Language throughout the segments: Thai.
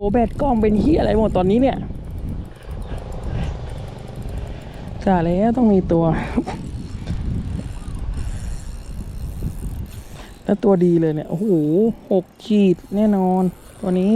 โอแบตกล้องเป็นที่อะไรหมดตอนนี้เนี่ยจ่าแล้วต้องมีตัว แล้วตัวดีเลยเนี่ย โอ้โหหกขีดแน่นอน ตัวนี้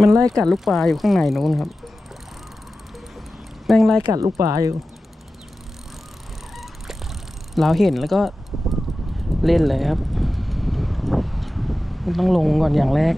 มันไล่กัดลูกปลาอยู่ข้างในนู้นครับ แม่งไล่กัดลูกปลาอยู่ เราเห็นแล้วก็เล่นเลยครับ ต้องลงก่อนอย่างแรก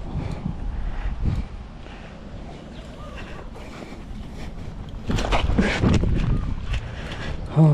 โอ้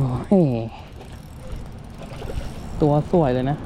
ยตัวสวยเลยนะ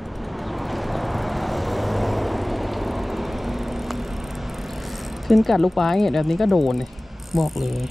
ขึ้นกัดลูกปลาเห็นแบบนี้ก็โดนเลยบอกเลย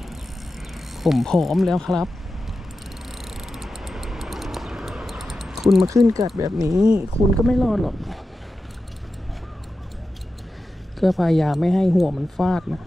ผมพร้อมแล้วครับ คุณมาขึ้นกัดแบบนี้ คุณก็ไม่รอดหรอก ก็พยายามไม่ให้หัวมันฟาดนะ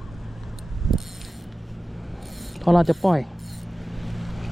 พอเราจะปล่อย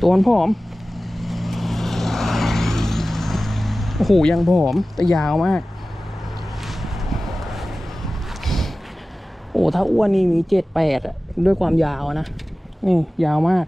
ตัวมันผอม โอ้โห ยังผอม แต่ยาวมาก โอ้ถ้าอ้วนนี่มีเจ็ดแปดอะด้วยความยาวนะ นี่ ยาวมาก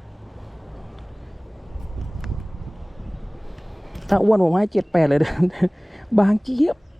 ถ้าอ้วนผมให้เจ็ดแปดเลยเด้อบางเจี๊ยบ